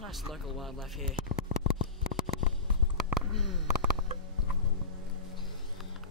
Nice local wildlife here.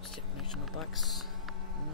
Just make sure my bike's in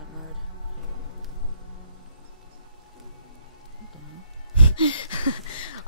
that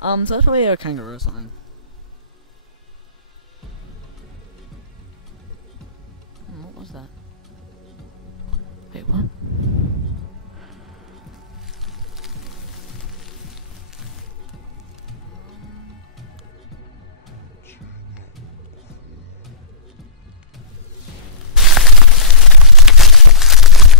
um, so that's probably a kangaroo something. Hmm, What was that?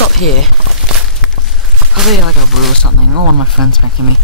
Stop here. Probably like a brew or something, or one of my friends making me.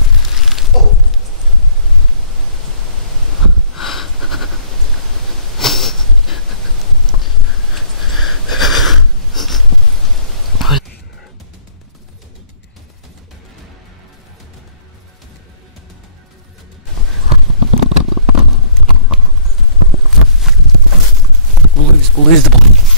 Lose, lose the ball.